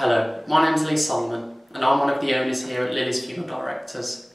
Hello, my name's Lee Solomon and I'm one of the owners here at Lilies Funeral Directors.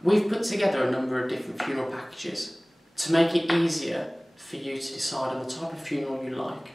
We've put together a number of different funeral packages to make it easier for you to decide on the type of funeral you like.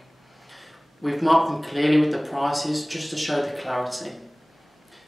We've marked them clearly with the prices just to show the clarity.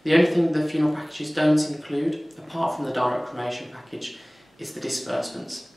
The only thing the funeral packages don't include, apart from the direct cremation package, is the disbursements.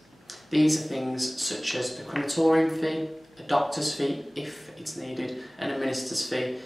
These are things such as the crematorium fee, a doctor's fee if it's needed, and a minister's fee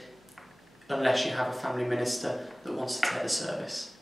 unless you have a family minister that wants to take the service.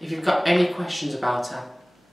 If you've got any questions about our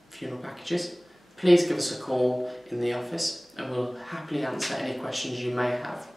funeral packages, please give us a call in the office and we'll happily answer any questions you may have.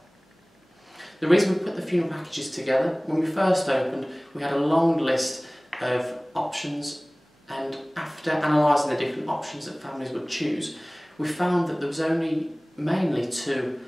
The reason we put the funeral packages together, when we first opened, we had a long list of options and after analysing the different options that families would choose, we found that there was only mainly two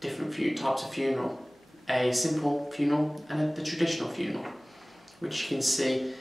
different types of funeral. A simple funeral and a, the traditional funeral, which you can see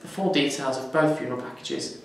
the full details of both funeral packages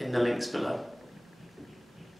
in the links below.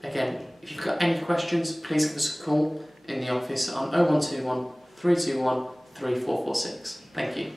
Again, if you've got any questions, please give us a call in the office on 0121 321 3446. Thank you.